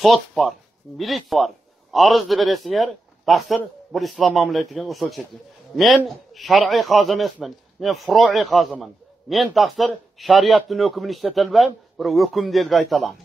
сот бар билик бар арызды бересіңер тақсыр бұл ислам мамлет деген ұсул шеті мен шарғи қазы емеспін мен фроғи қазымын мен тақсыр шариаттың өкімін істете албаймын бірақ өкімді елге айта аламын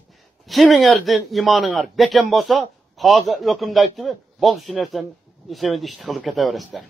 кимиңердин иманыңар бекем болса қазы өкімді айтты бұл үш нәрсені есебінде ішті қылып кете бересіздер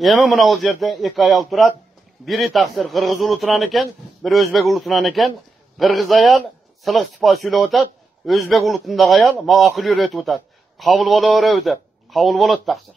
эми мынау жерде екі аял тұрады бірі тақсыр қырғыз ұлытынан екен бірі өзбек ұлытынан екен қырғыз аял сылық сыпа сөйлеп отырады өзбек ұлтындағы аял ма ақыл үйретіп жатады қабыл бола береді деп қабыл болады тақсыр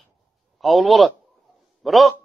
қабыл болады бірақ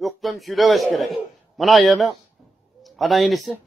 өктем сөйлемес керек мына емі ана інісі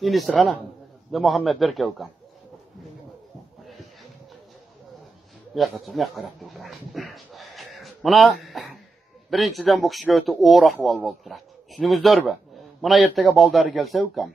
інісі ғана мұхаммед берке үлкен мына біріншіден бұл кісіге өте ауыр ахуал болып тұрады түсіндіңіздер бі? Mana ertaga baldari kelsa ukam.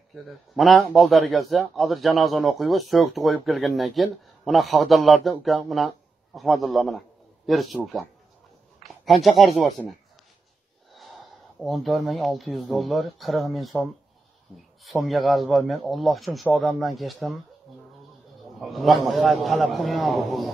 Mana baldari kelsa hozir janozani o'qiymiz so'kni qo'yib kelgandan keyin mana haqdorlarda ukam mana ahmadulla mana berishchi ukam. Qancha qarzi bor seni o'n to'rt ming olti yuz dollar qirq ming so'm so'mga qarz bor. Men olloh uchun shu odamdan kechdim rahmat. Talab qilmayman bu pulni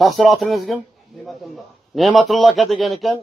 taqsir otingiz kim? Ne'matulla aka degan ekan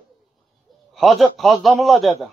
hoji qozdamulla dedi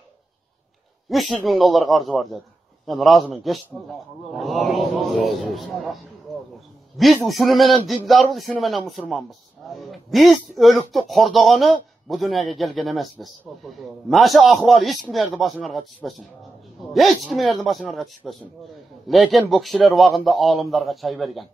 300 мың доллар қарызы бар деді мен разымын кештім біз диндарбыз ушуну менен мұсылманбыз біз өлікті қордағаны бұл дүниеге келген емеспіз мәші ахуал ешкімдердің басыңарға түспесін ешкімдердің басыңарға түспесін лекен бұл кісілер уағында алымдарға чай берген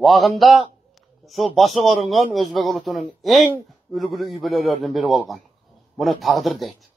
уағында сол басы көрінген өзбек ұлтының ең үлгілі үй бүлелерінің бірі болған бұны тағдыр дейді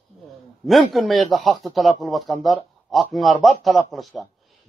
мүмкін мээрде хақты талап қылып жатқандар ақын арбап талап қылышқан.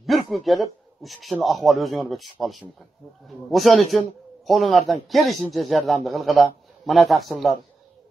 Бір күн келіп ушу кишинин акыбалы өзүңөргө түшүп калышы мүмкүн ошон үчүн колуңардан келишинче жардамды кылгыла мына таксырлар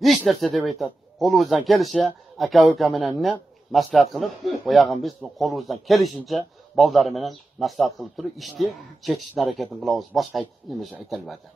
эч нерсе деп айтат колубуздан келиши ака ука менен эмне maslahat qilib qo'yag'in biz qo'limizdan kelishincha baldari bilan maslahat qilib turib ishni chekishni harakatini qilamiz. Boshqa nima aytilmadi.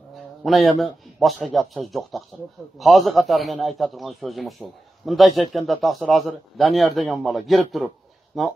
Mana yana boshqa gap so'z yo'q taqsir. Hozir qatori meni ayta turgan so'zim shu. Bundaycha aytganda taqsir hozir daniyor degan bola kirib turib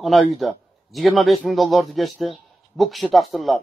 ana uyda yigirma besh ming dollarni kechdi. Bu kishi taqsirlar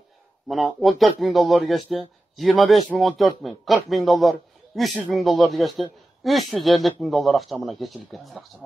mana o'n to'rt ming dollarni kechdi yigirma besh ming o'n to'rt ming qirq ming dollar uch yuz ming dollarni kechdi. 350 мың доллар ақшамына кешіліп кетті ақша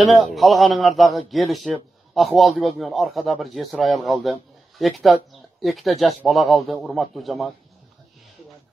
енді қалғаныңардағы келісіп ахуалды көрген арқада бір жесір аял қалды екіта екіта жас бала қалды урматтуу жамаат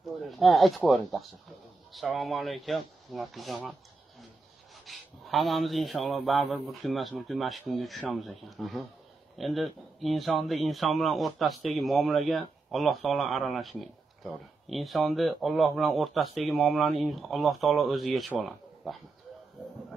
айтып қоя беріңіз ақша ассалаумағалейкум урматтуу жамаат hammamiz inshaalloh baribir bir kun emas bir kun mana shu kunga tushamiz ekan endi insonni inson bilan o'rtasidagi muomalaga alloh taolo aralashmaydi to'g'ri insonni olloh bilan o'rtasidagi muomalani alloh taolo o'zi yechib oladi. Rahmat.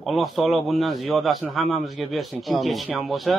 Alloh taolo bundan ziyodasini hammamizga bersin. Kim kechgan bo'lsa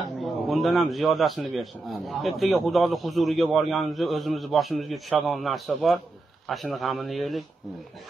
bundan ham ziyodasini bersin. Ertaga xudoni huzuriga borganimizda o'zimizni boshimizga tushadigan narsa bor. Ana shuni g'amini yeylik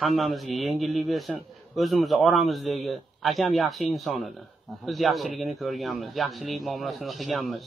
hammamizga yengillik bersin. O'zimizni oramizdagi akam yaxshi inson edi. Biz yaxshiligini ko'rganmiz yaxshilik muomalasini qilganmiz.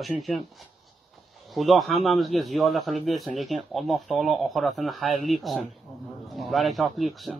O'shuning uchun xudo hammamizga ziyoda qilib bersin lekin alloh taolo oxiratini xayrli qilsin barakotli qilsin.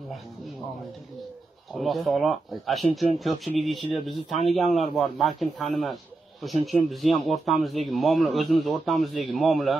Alloh taolo ana shuning uchun ko'pchilikni ichida bizni taniganlar bor balkim tanimas. O'shuning uchun bizni ham o'rtamizdagi muomala o'zimizni o'rtamizdagi muomala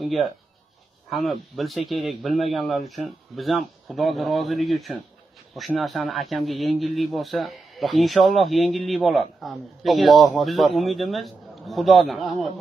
unga hamma bilsa kerak bilmaganlar uchun biz ham xudoni roziligi uchun o'sha narsani akamga yengillik bo'lsa inshaalloh yengillik bo'ladi. Amin. Lekin bizni umidimiz xudodan.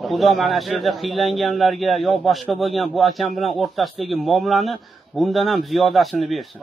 Xudo mana shu yerda qiylanganlarga yo boshqa bo'lgan bu akam bilan o'rtasidagi muomalani bundan ham ziyodasini bersin.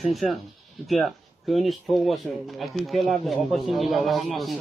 Shuning uchun uka to'q bo'lsin aka ukalarni opa hammasini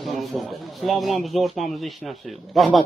sizlar bilan bizni o'rtamizda hech narsa yo'q rahmat.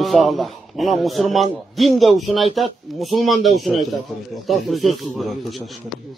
İnshaalloh mana musulmon din da shuni aytadi musulmon da shuni aytadi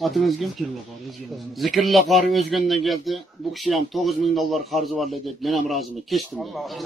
otingiz kim? Zikrilla qori o'zgandan keldi bu kishi ham to'qqiz ming dollar qarzi bor dedi. Men ham roziman kechdim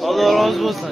Alloh rozi bo'lsin.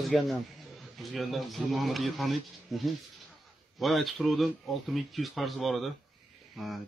o'zgandan O'zgandan Muhammadiga tanib. Boya aytib turuvdim, 6200 qarzi bor edi.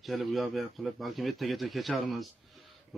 Kelib u yoq bu yoq qilib, balkim ertagacha kecharmiz.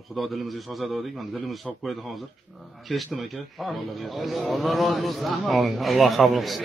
Xudo dilimizga dedik, mana dilimizni solib qo'ydi hozir. Kechdim aka. Alloh rozi bo'lsin. Amin. Alloh qabul qilsin.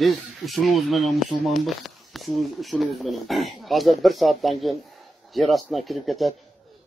biz usulimiz bilan musulmonmiz usul- usulimiz bilan hozir bir soatdan keyin yer ostidan kirib ketadi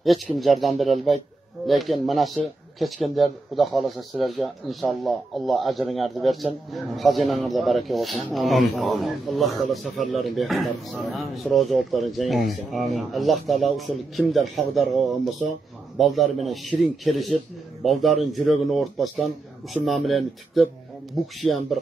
hech kim yordam berolmaydi lekin mana shu keçkəndər Xuda xalasa sizlərə inşallah Allah əcrinərdi versin. Xəzinənizdə bərəkət olsun. Amin. Allah təala səfərlərin bəxtlər qılsın. Sıra cavabların cəng etsin. Allah təala usul kimdər haqdar olğan bolsa, baldar bilen şirin kelişip, baldarın yüreğini ortmasdan usul namiləni tüptüp bu kişiyə bir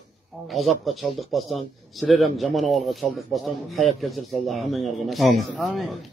azobga chaldiqmasdan sizlar ham jamonavolga chaldiqmasdan hayot kechirsa alloh hammanglarga nasib qilsin.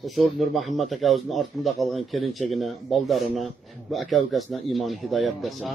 Ushul nur muhammad akamizni ortida qolgan kelinchagini baldarini bu aka ukasini iymoni hidoyat bersin.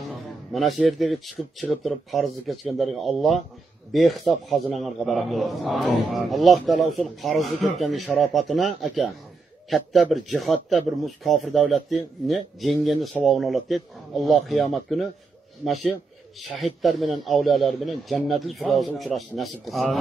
Mana shu yerdagi chiqib chiqib turib qarzni kechganlarga alloh behisob xazinalarga baraka bersin. Alloh taolo ushul qarzni ketganning sharofatini aka katta bir jihodda bir kofir davlatni jengini savobini oladi deb alloh qiyomat kuni mana shu şəhidlər ilə, avliyalar ilə cənnətin sürəsi uçraşı nəsib qılsın.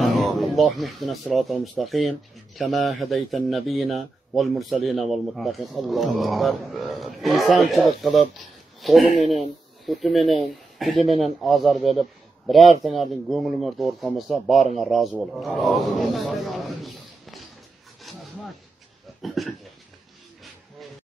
Allah mehdinə sıratal müstəqim, kəmə hədəytən nəbiyinə vel mursalinə vel muttəqin. Allahu Ekber. İnsançılıq qılıb, qolum ilə, qutum ilə, dilim ilə azar verib, birər tənərdin göngülümə doğurtmamasa, barına razı olun. Razı olun.